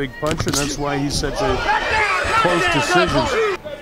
big punch, and that's why he's such a close decision.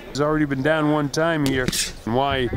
He's already been down one time here, and why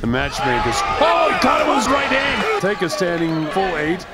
the matchmakers. Oh, he caught him with his right hand. Take a standing full eight,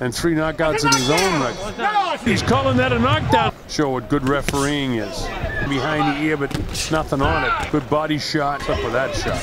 and three knockouts in his own record. He's calling that a knockdown. Show what good refereeing is. Behind the ear, but nothing on it. Good body shot. Up with that shot.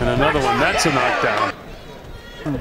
And another one. That's a knockdown.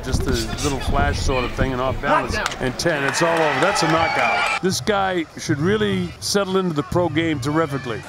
Just a little flash sort of thing and off balance. And 10, it's all over. That's a knockout. This guy should really settle into the pro game terrifically.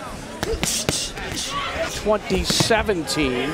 2017.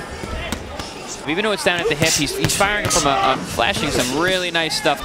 Even though it's down at the hip, he's, he's firing from a, a flashing some really nice stuff.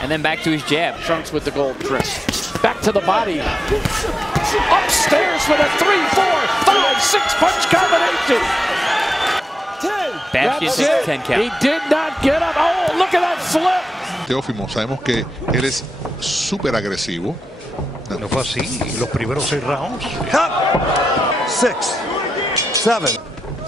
And then back to his jab. Trunks with the gold trim. Back to the body. Upstairs with a three, four, five, six punch combination. Babsky That's takes it. 10 count. He did not get up. Oh, look at that flip. Teófimo, sabemos que él es súper agresivo. No fue así los primeros seis rounds. Six, seven.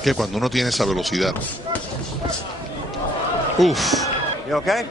Que cuando uno tiene esa velocidad. Uf. You okay?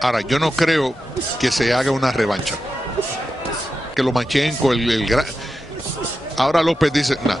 Ahora, yo no creo que se haga una revancha. Que Lomachenko, el, el gran... Ahora López dice, nada.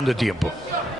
De tiempo.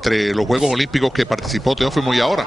Entre los Juegos Olímpicos que participó Teófimo y ahora.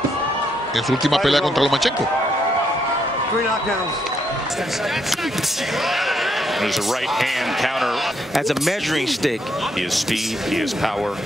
En su última pelea contra Lomachenko. There's a right hand counter. as a measuring stick. He has speed, he has power.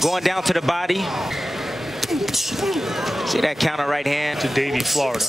Going down to the body. See that counter right hand? To Davie, Florida.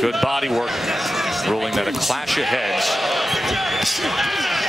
Good body work. Ruling that a clash of heads.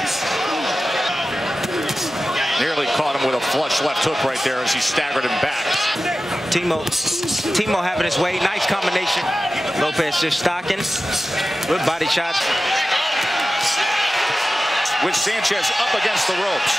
Nearly caught him with a flush left hook right there as he staggered him back. Timo, Timo having his way. Nice combination. Lopez just stocking. Good body shots. With Sanchez up against the ropes.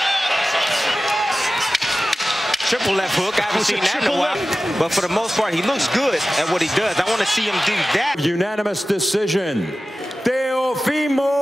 Triple left hook. I haven't seen that in a while. But for the most part, he looks good at what he does. I want to see him do that. Unanimous decision. Teofimo Lopez.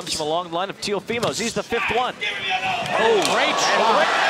Comes from a long line of Teofimos. He's the fifth one. Oh, great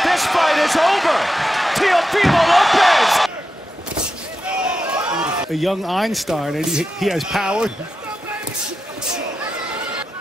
This fight is over. Teofimo Lopez. a young Einstein, and he, he has power.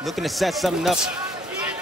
Looking to set something up.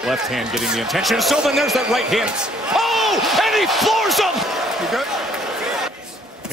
Left hand getting the attention. So then there's that right hand. Oh, and he floors him.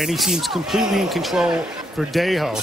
And he seems completely in control for Dejo.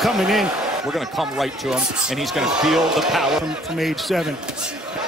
Coming in We're going to come right to him, and he's going to feel the power. from, from age seven.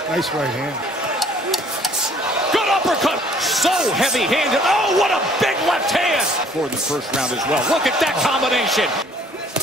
Nice right hand. Good uppercut. So heavy-handed. Oh, what a big left hand. For the first round as well. Look at that combination.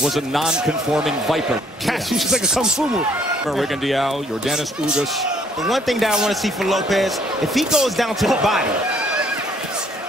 Was a non-conforming Viper. Catch, he's like a kung fu move. Rigan Diao, Yordenis Ugas. The one thing that I want to see for Lopez, if he goes down to the body,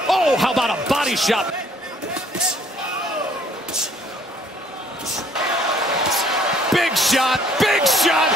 Oh, how about a body shot? Big shot, big shot.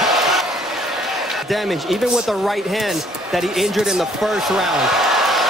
damage, even with the right hand that he injured in the first round.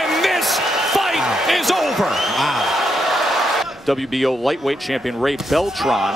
And this fight is over. Wow. WBO lightweight champion Ray Beltran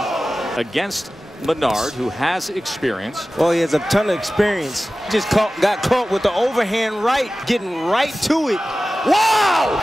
against Menard, who has experience. Well, he has a ton of experience. Just caught, got caught with the overhand right, getting right to it. Wow!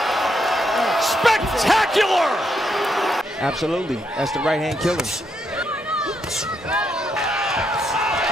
Spectacular! Absolutely. That's the right hand killer.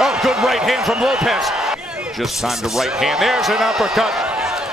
Oh, good right hand from Lopez. Just time to right hand. There's an uppercut.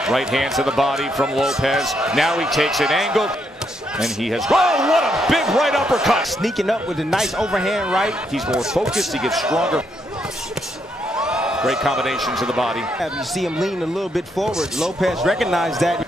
Right hand to the body from Lopez. Now he takes an angle. And he has. Oh, what a big right uppercut. Sneaking up with a nice overhand right. He's more focused. He gets stronger. Great combination to the body. You see him lean a little bit forward. Lopez recognized that.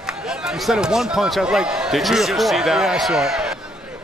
Instead of one punch, I was like Did three you or just four. see that? Yeah, I saw it.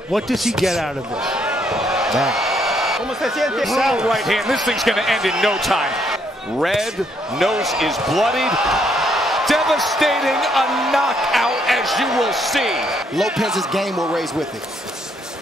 What does he get out of this? Oh, right hand. This thing's going to end in no time. Red nose is bloodied. Devastating a knockout, as you will see. Lopez's game will raise with it.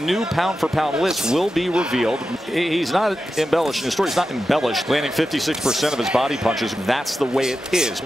New pound for pound list will be revealed. He's not embellishing. His story's not embellished. Landing 56% of his body punches. That's the way it is.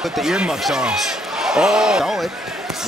Put the earmuffs on. Oh, Saw it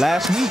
last week.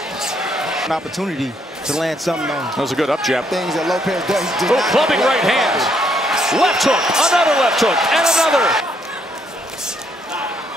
An opportunity to land something on. that was a good up jab. Things that Lopez does. He does Oh, clubbing right hand. Left hook, another left hook, and another.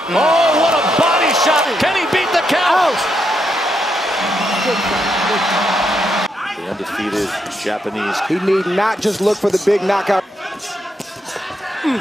Mm. Oh, what a body shot. Can he beat the count? The undefeated Japanese. He need not just look for the big knockout. Mm.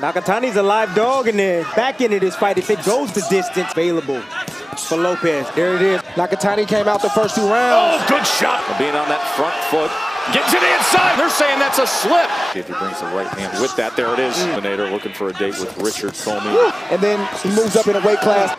Nakatani's a live dog in there. Back into this fight, if it goes the distance, available for Lopez. There it is. Nakatani came out the first two rounds. Oh, good shot. Being on that front foot. Get to the inside. They're saying that's a slip. If he brings the right hand with that, there it is. Dominator looking for a date with Richard Commey. And then he moves up in a weight class.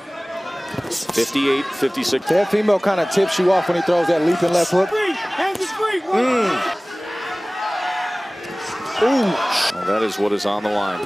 58, 56. That female kind of tips you off when he throws that leaping left hook. Mm. Well, that is what is on the line.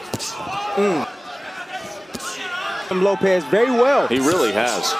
Lopez very well. He really has.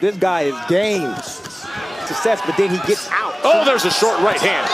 This guy is game. Success, but then he gets out. Oh, there's a short right hand.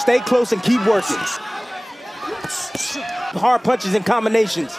Stay close and keep working. Hard punches and combinations.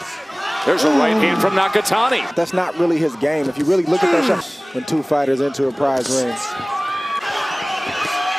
There's a right hand from Nakatani. That's not really his game. If you really look at that shot, when two fighters enter a prize ring.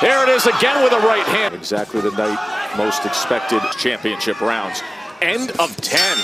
There it is again with a right hand. Exactly the night most expected championship rounds. End of 10.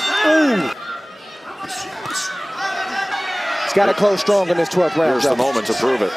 He's got to close strong in this 12th round. Here's the moment to prove it.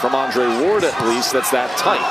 From Andre Ward, at least, that's that tight.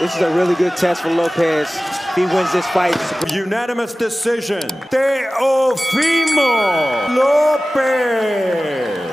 This is a really good test for Lopez. If he wins this fight. Unanimous decision. Teofimo Lopez.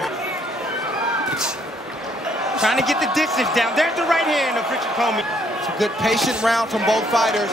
Trying to get the distance down. There's the right hand of Richard Commey. It's a good patient round from both fighters.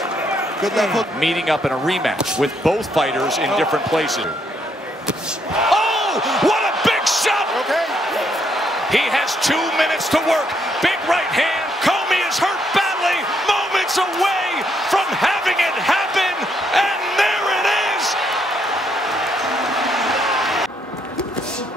Good left hook. Meeting up in a rematch with both fighters in oh. different places. Oh, what a big shot! Okay. He has two minutes to work. Big right hand. Commey is hurt badly. Moments away from having it happen. And there it is.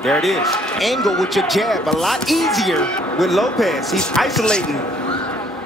There it is. Angle with your jab. A lot easier with Lopez. He's isolating.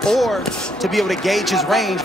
Or to be able to gauge his range.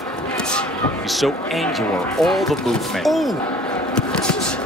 He's so angular. All the movement. Ooh,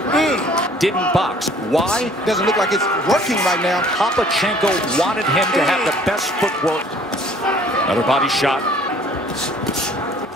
mm. Didn't box. Why? doesn't look like it's working right now. Popachenko wanted him to have the best footwork. Another body shot.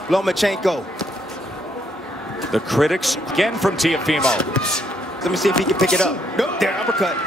Lomachenko. The critics again from Teofimo. Let me see if he can pick it up. Nope, there, uppercut.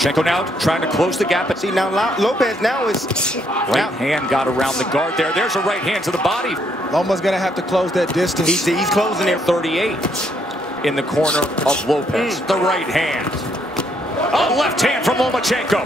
Lomachenko now trying to close the gap. See, now Lopez now is... Right Now, hand got around the guard there. There's a right hand to the body. Loma's going to have to close that distance. he's, he's closing there. 38 in the corner of Lopez. Mm. The right hand. A left hand from Lomachenko.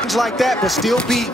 Things like that, but still be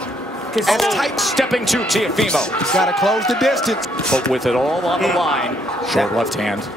as tight. Stepping to Teofimo. He's got to close the distance. But with it all on the mm. line. Short left hand.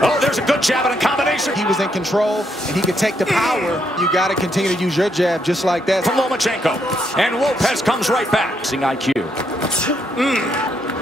Oh, there's a good jab and a combination. He was in control, and he could take the power. You got to continue to use your jab just like that. from Lomachenko. And Lopez comes right back. Sing IQ.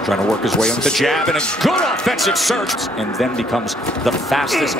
Trying to work his way into the jab and a good offensive surge. And then becomes the fastest.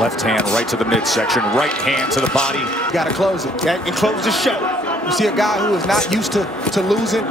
Left hand right to the midsection. Right hand to the body. Got to close it. That- And close the show. You see a guy who is not used to, to losing.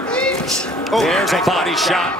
Oh, There's a body shot.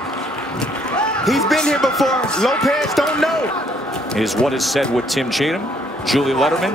He's been here before. Lopez don't know. Is what is said with Tim Chatham, Julie Letterman.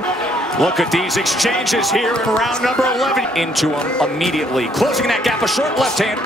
Look at these exchanges here in round number 11. Into him immediately. Closing that gap. A short left hand.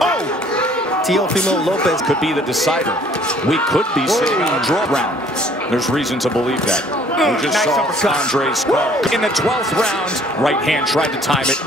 Oh! Teofimo Lopez. could be the decider. We could be sitting on a draw round. There's reason to believe that. We just Nice saw uppercut. Andre's card. In the 12th round, right hand tried to time it.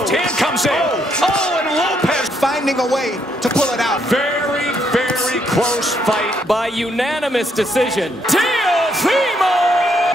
Oh, left hand comes in. Oh. oh, and Lopez. Finding a way to pull it out. Very, very close fight. by unanimous decision. Teofimo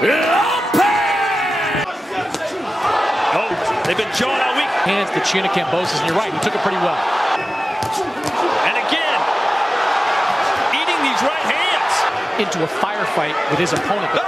Lopez! Oh, they've been jawing all week. Hands the chin of Kambosos, and you're right, he took it pretty well. And again, eating these right hands. Into a firefight with his opponent. Oh!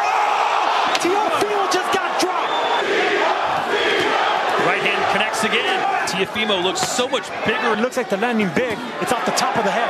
Teofimo just got dropped. Right connects again. Teofimo looks so much bigger. It looks like they're landing big. It's off the top of the head.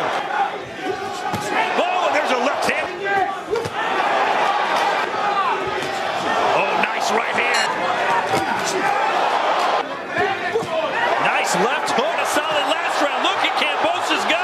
Oh, and there's a left hand. Oh, nice right hand. Nice left hook. A solid last round. Look at Kambosos go.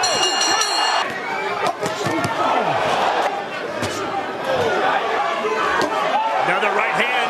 Another right hand.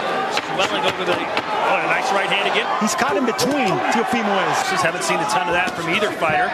Swelling over the. Oh, a nice right hand again. He's caught in between, Teofimo is. Just haven't seen a ton of that from either fighter.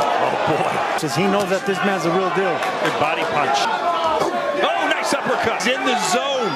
Oh, boy. Because he knows that this man's a real deal. Good body punch. Oh, nice uppercut. He's in the zone.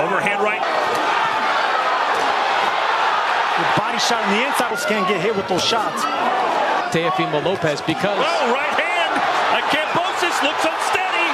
Overhand right. The body shot on the inside can't get hit with those shots. Teofimo Lopez because. Oh, right hand. Uh, Kambosos looks unsteady.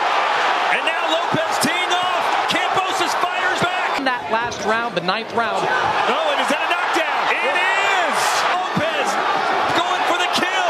And now Lopez teeing off. Kambosos fires Last round, the ninth round. Oh, and is that a knockdown? It is. Lopez going for the kill.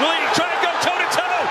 Will he try to go toe to toe?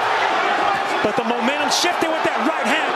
But the momentum shifted with that right hand.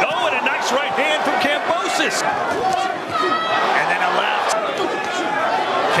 Oh, and a nice right hand from Kambosos. And then a left.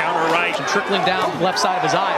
Counter right. Trickling down left side of his eye.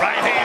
Right hand.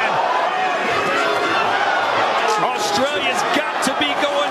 Australia's got to be going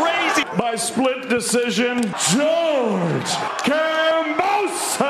crazy. By split decision, George Kambosos.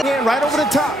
Yeah, right over the top.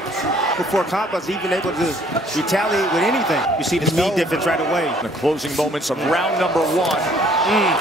Before Campa's even able to retaliate with anything. You see the speed difference right away. The closing moments of round number one. Mm.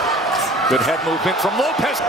Good head movement from Lopez.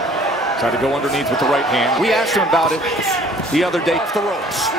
Tried to go underneath with the right hand. We asked him about it the other day off the ropes.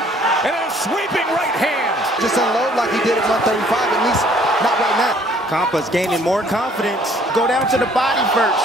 And a sweeping right hand. Just unload like he did at 135, at least not right now. Campa's gaining more confidence. Go down to the body first.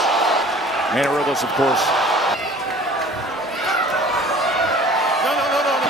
Manarillas, of course.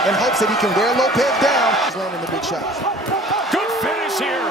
In hopes that he can wear Lopez down. He's landing the big shots. Good finish here.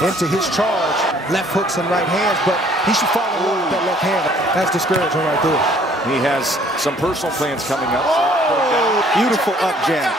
Into his charge. Left hooks and right hands, but he should follow up with that left hand. That's discouraging right there. He has some personal plans coming up. Oh, beautiful up jab.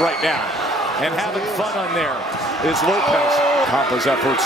Right now. And having fun on there is Lopez. Campa's efforts.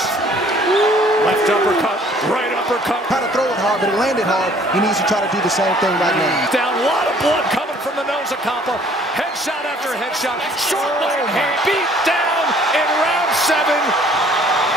Left uppercut, right uppercut. Tried to throw it hard, but it landed hard. He needs to try to do the same thing right now. Down, a lot of blood coming from the nose of Campa. Headshot after headshot. Short right hand. Beat down in round seven.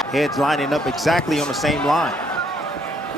Heads lining up exactly on the same line.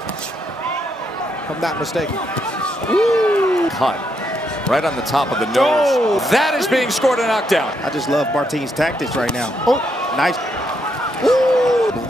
If I'm not mistaken. Cut. Right on the top of the nose. Oh. That is being scored a knockdown. I just love Martin's tactics right now. Oh, nice.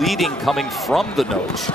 Bleeding coming from the nose.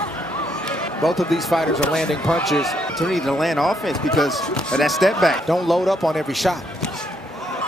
Both of these fighters are landing punches. Opportunity to land offense because of that step back. Don't load up on every shot.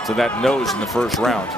To that nose in the first round.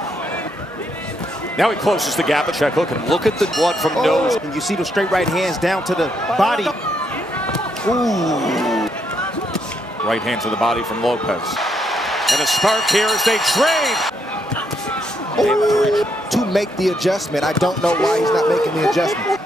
Now he closes the gap. A check hook and look at the blood from oh. nose. And you see those straight right hands down to the body. Ooh. Right hand to the body from Lopez. And a spark here as they trade. Ooh. To make the adjustment. I don't know why he's not making the adjustment.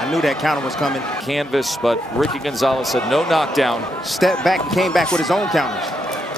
I knew that counter was coming. Canvas, but Ricky Gonzalez said no knockdown. Step back and came back with his own counters.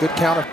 Good counter.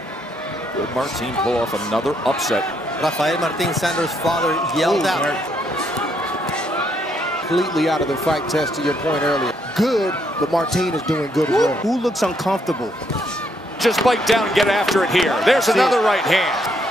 Good Martin pull off another upset. Rafael Martin Sanders' father yelled Ooh, out. Completely out of the fight test to your point earlier. Good, but Martin is doing good as well. Who looks uncomfortable? Just bite down and get after it here. There's another right hand.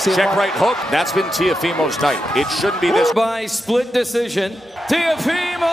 See Check right hook. That's been Teofimo's night. It shouldn't be this. By split decision, Teofimo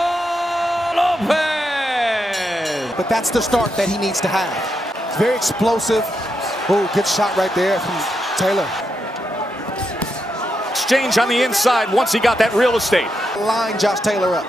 Lopez. But that's the start that he needs to have. It's very explosive. Oh, good shot right there from Taylor. Exchange on the inside once he got that real estate. Line Josh Taylor up.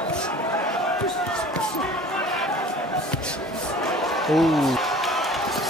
Ooh.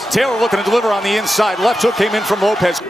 Taylor looking to deliver on the inside. Left hook came in from Lopez.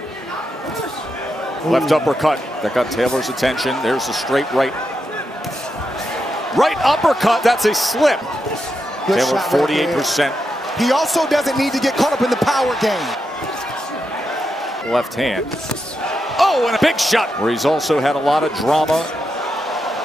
Ooh. Left uppercut that got Taylor's attention. There's a straight right. Right uppercut. That's a slip. Good Taylor, 48%. Right he also doesn't need to get caught up in the power game. Left hand. Oh, and a big shot where he's also had a lot of drama.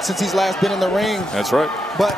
Since he's last been in the ring. That's right. But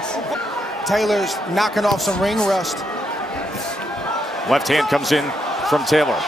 Taylor's knocking off some ring rust. Left hand comes in from Taylor.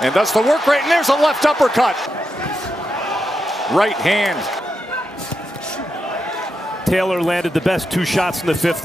And that's the work rate, and there's a left uppercut. Right hand. Taylor landed the best two shots in the fifth.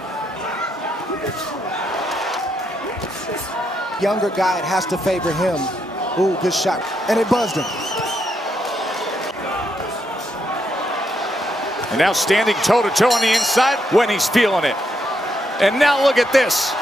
Younger guy, it has to favor him. Ooh, good shot. And it buzzed him. And now standing toe-to-toe -to -toe on the inside when he's feeling it. And now look at this.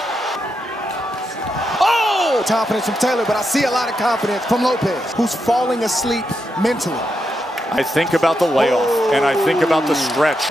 Oh! Confidence from Taylor, but I see a lot of confidence from Lopez, who's falling asleep mentally. I think about the layoff, oh. and I think about the stretch.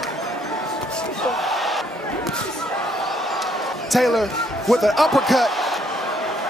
Taylor with an uppercut.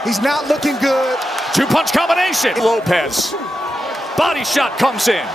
He's not looking good. Two punch combination. Lopez. Body shot comes in.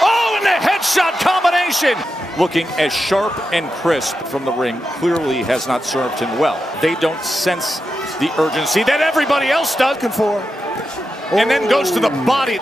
Oh, and the headshot combination. Looking as sharp and crisp from the ring clearly has not served him well. They don't sense the urgency that everybody else does. Looking for. And then goes to the body.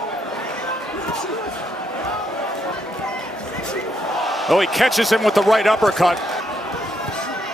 Oh, he catches him with the right uppercut.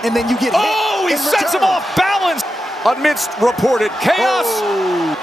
And then you get Oh, he sets him off balance amidst reported chaos. Oh.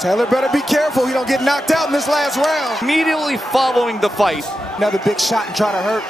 Taylor better be careful. He don't get knocked out in this last round. Immediately following the fight. Another big shot and try to hurt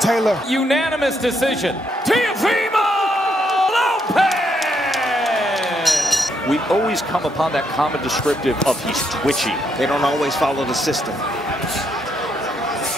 Taylor. Unanimous decision. Teofimo Lopez! We always come upon that common descriptive of he's twitchy. They don't always follow the system.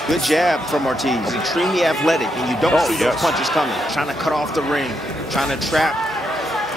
Good jab from Ortiz. Extremely athletic, and you don't Oh, see yes. those punches coming. Trying to cut off the ring, trying to trap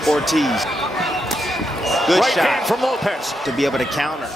Ortiz. Good right shot from Lopez. to be able to counter.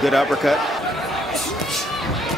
Good uppercut.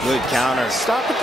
Good counter. Stop it.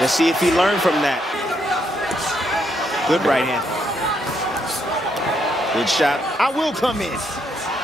Let's see if he learned from that. Good right hand. Good shot. I will come in.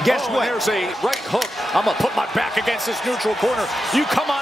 Guess Oh, what? There's a right hook. I'm going to put my back against this neutral corner. You come on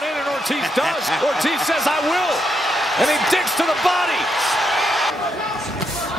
Ortiz does. Ortiz says, I will. And he digs to the body.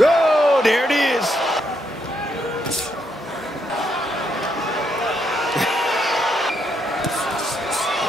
Oh, there it is.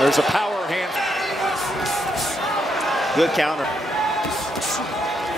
There's a power hand. Good counter.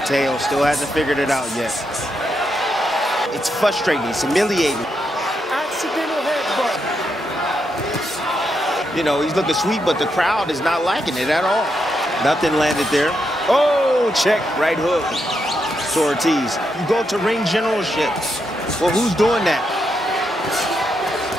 Teo still hasn't figured it out yet. It's frustrating. It's humiliating. You know, he's looking sweet, but the crowd is not liking it at all. Nothing landed there. Oh, check. Right hook to Ortiz. You go to ring generalship. Well, who's doing that?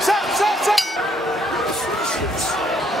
Stop, stop, stop.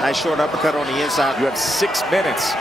Nice short uppercut on the inside. You have six minutes.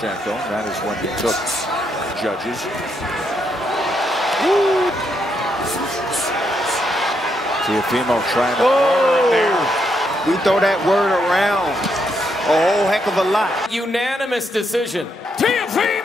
Janko, that is when he took judges. Teofimo trying to burn there. We throw that word around a whole heck of a lot. Unanimous decision. Teofimo